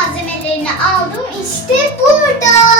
malzemelerini aldım. İşte burada.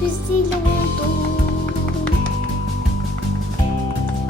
Güzel oldu.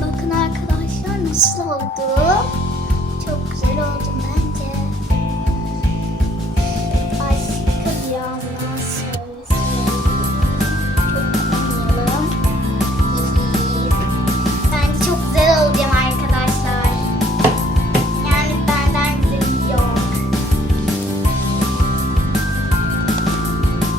Bakın arkadaşlar nasıl oldu. Çok güzel oldu bence.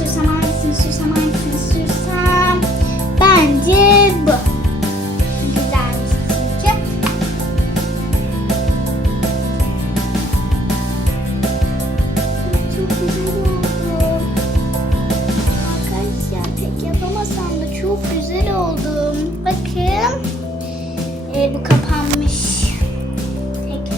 Sussama, Sussama.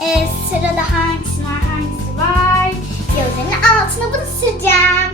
Ee, sırada hangisi var hangisi var? Gözlerinin altına bunu süreceğim.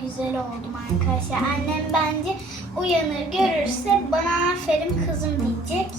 Güzel oldum arkadaşlar. Annem bence uyanır görürse bana aferin kızım diyecek.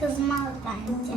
Kızmaz bence.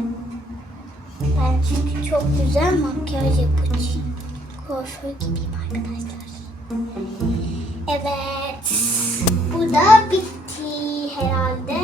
Ben çünkü çok güzel makyaj yapacağım. Kuaför gibiyim arkadaşlar. Evet. Bu da bitti herhalde.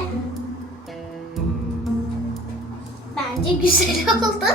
Bence güzel oldu.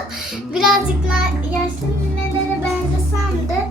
Birazcık yaşlı ninelere benzesem de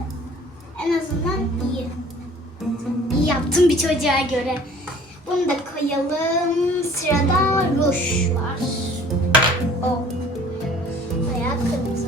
en azından iyi. İyi yaptım bir çocuğa göre. Bunu da koyalım. Sırada ruj var. O. Bayağı kırmızı.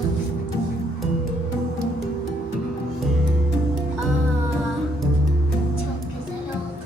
Çok güzel oldu.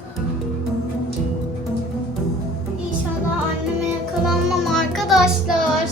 İnşallah anneme yakalanmam arkadaşlar.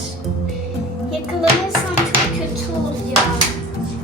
Yakalanırsam çok kötü olacak.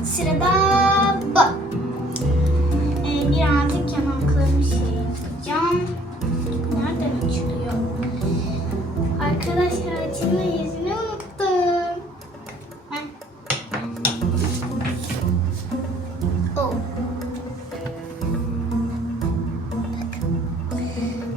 Sırada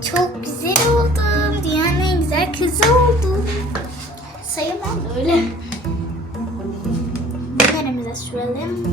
Çok güzel oldum. Dünyanın en güzel kızı oldum. Sayılmam öyle. Neremize sürelim?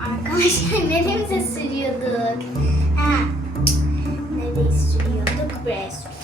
Arkadaşlar neremize sürüyorduk? Ha. Nereye sürüyorduk? Buraya sürüyorduk.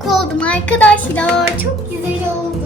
büyük oldum arkadaşlar. Çok güzel oldu.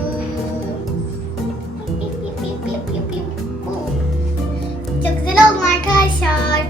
Çok güzel oldum arkadaşlar.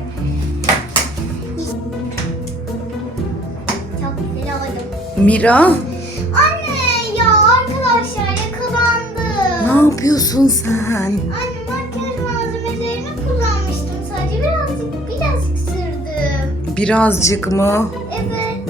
Çok güzel oldum. Mira. Anne ya arkadaşlar yakalandım. Ne yapıyorsun sen? Anne makyaj malzemelerini kullanmıştım. Sadece birazcık birazcık sürdüm. Birazcık mı?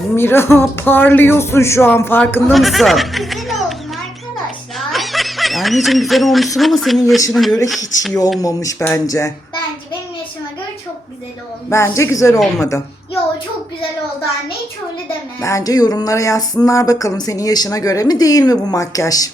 Mira parlıyorsun şu an farkında mısın? Güzel oldum arkadaşlar. Anneciğim güzel olmuşsun ama senin yaşına göre hiç iyi olmamış bence. Bence benim yaşıma göre çok güzel olmuş. Bence güzel olmadı. Yo çok güzel oldu anne hiç öyle deme. Bence yorumlara yazsınlar bakalım senin yaşına göre mi değil mi bu makyaj?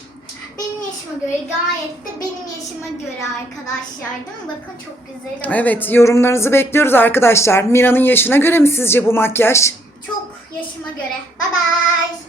Benim yaşıma göre gayet de benim yaşıma göre arkadaşlar değil mi? Bakın çok güzel oldu. Evet yorumlarınızı bekliyoruz arkadaşlar. Mira'nın yaşına göre mi sizce bu makyaj? Çok yaşıma göre. Bye bye.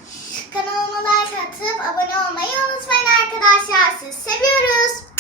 Kanalıma like atıp abone olmayı unutmayın arkadaşlar. Sizi seviyoruz.